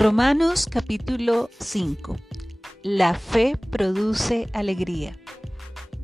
Romanos capítulo 5. La fe produce alegría.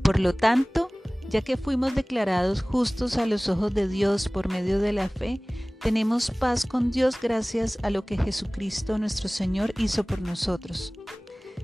Por lo tanto, ya que fuimos declarados justos a los ojos de Dios por medio de la fe, tenemos paz con Dios gracias a lo que Jesucristo nuestro Señor hizo por nosotros.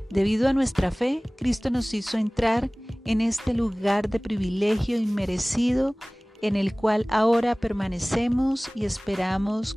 Debido a nuestra fe, Cristo nos hizo entrar en este lugar de privilegio inmerecido en el cual ahora permanecemos y esperamos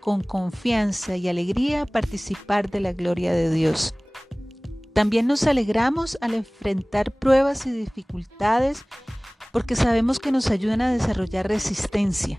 con confianza y alegría participar de la gloria de Dios. También nos alegramos al enfrentar pruebas y dificultades porque sabemos que nos ayudan a desarrollar resistencia.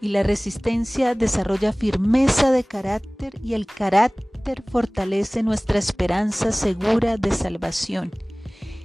Y la resistencia desarrolla firmeza de carácter y el carácter fortalece nuestra esperanza segura de salvación.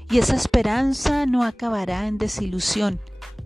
Y esa esperanza no acabará en desilusión,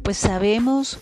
pues sabemos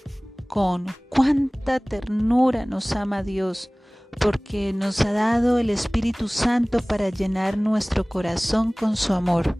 con cuánta ternura nos ama Dios, porque nos ha dado el Espíritu Santo para llenar nuestro corazón con su amor.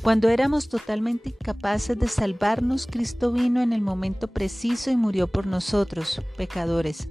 Cuando éramos totalmente incapaces de salvarnos, Cristo vino en el momento preciso y murió por nosotros, pecadores.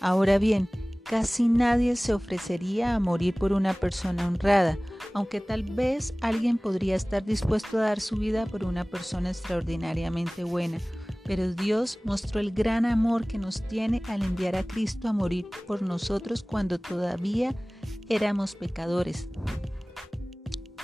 Ahora bien, casi nadie se ofrecería a morir por una persona honrada, aunque tal vez alguien podría estar dispuesto a dar su vida por una persona extraordinariamente buena pero Dios mostró el gran amor que nos tiene al enviar a Cristo a morir por nosotros cuando todavía éramos pecadores.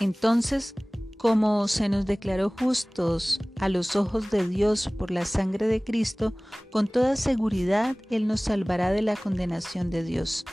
Entonces, como se nos declaró justos a los ojos de Dios por la sangre de Cristo, con toda seguridad Él nos salvará de la condenación de Dios.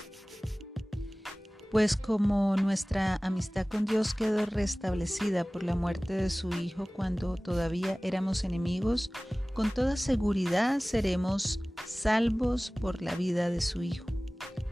Pues como nuestra amistad con Dios quedó restablecida por la muerte de su Hijo cuando todavía éramos enemigos, con toda seguridad seremos salvos por la vida de su Hijo.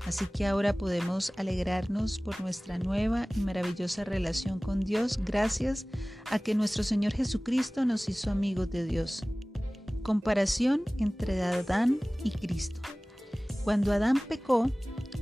Así que ahora podemos alegrarnos por nuestra nueva y maravillosa relación con Dios gracias a que nuestro Señor Jesucristo nos hizo amigos de Dios. Comparación entre Adán y Cristo. Cuando Adán pecó,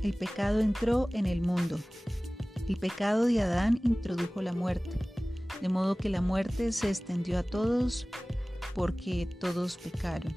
el pecado entró en el mundo. El pecado de Adán introdujo la muerte, de modo que la muerte se extendió a todos porque todos pecaron.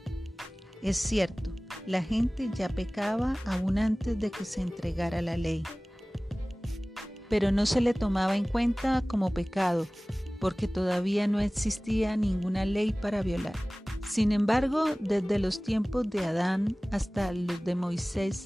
Es cierto, la gente ya pecaba aún antes de que se entregara la ley, pero no se le tomaba en cuenta como pecado porque todavía no existía ninguna ley para violar. Sin embargo, desde los tiempos de Adán hasta los de Moisés,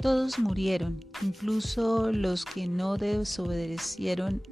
todos murieron, incluso los que no desobedecieron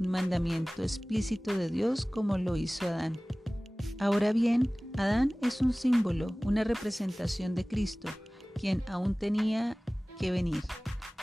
un mandamiento explícito de Dios como lo hizo Adán. Ahora bien, Adán es un símbolo, una representación de Cristo, quien aún tenía que venir.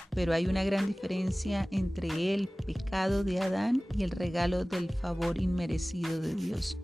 Pero hay una gran diferencia entre el pecado de Adán y el regalo del favor inmerecido de Dios.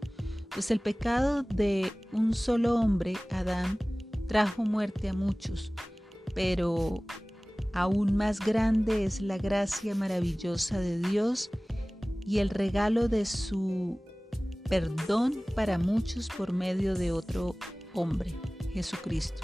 Pues el pecado de un solo hombre, Adán, trajo muerte a muchos, pero aún más grande es la gracia maravillosa de Dios y el regalo de su perdón para muchos por medio de otro hombre, Jesucristo.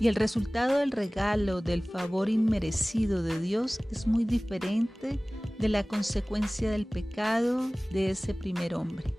Y el resultado del regalo del favor inmerecido de Dios es muy diferente de la consecuencia del pecado de ese primer hombre.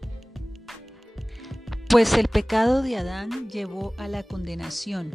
Pues el pecado de Adán llevó a la condenación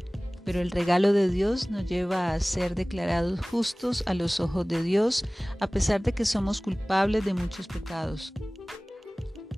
pero el regalo de Dios nos lleva a ser declarados justos a los ojos de Dios, a pesar de que somos culpables de muchos pecados.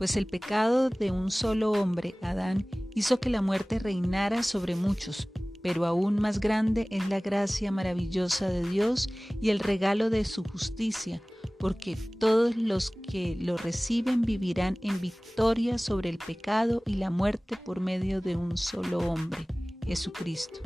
Pues el pecado de un solo hombre, Adán, hizo que la muerte reinara sobre muchos, pero aún más grande es la gracia maravillosa de Dios y el regalo de su justicia, porque todos los que lo reciben vivirán en victoria sobre el pecado y la muerte por medio de un solo hombre, Jesucristo.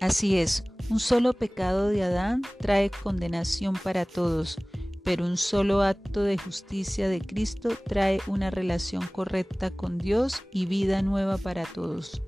Así es, un solo pecado de Adán trae condenación para todos, pero un solo acto de justicia de Cristo trae una relación correcta con Dios y vida nueva para todos.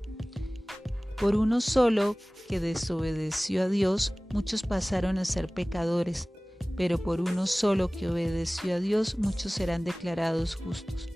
Por uno solo que desobedeció a Dios, muchos pasaron a ser pecadores, pero por uno solo que obedeció a Dios, muchos serán declarados justos.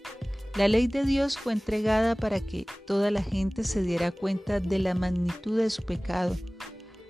La ley de Dios fue entregada para que toda la gente se diera cuenta de la magnitud de su pecado,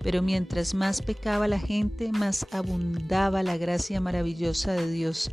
pero mientras más pecaba la gente, más abundaba la gracia maravillosa de Dios.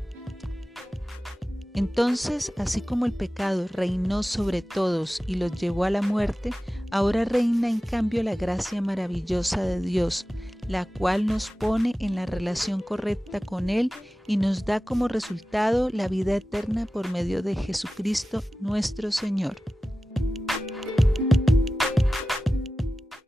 Entonces, así como el pecado reinó sobre todos y los llevó a la muerte, ahora reina en cambio la gracia maravillosa de Dios, la cual nos pone en la relación correcta con Él y nos da como resultado la vida eterna por medio de Jesucristo nuestro Señor.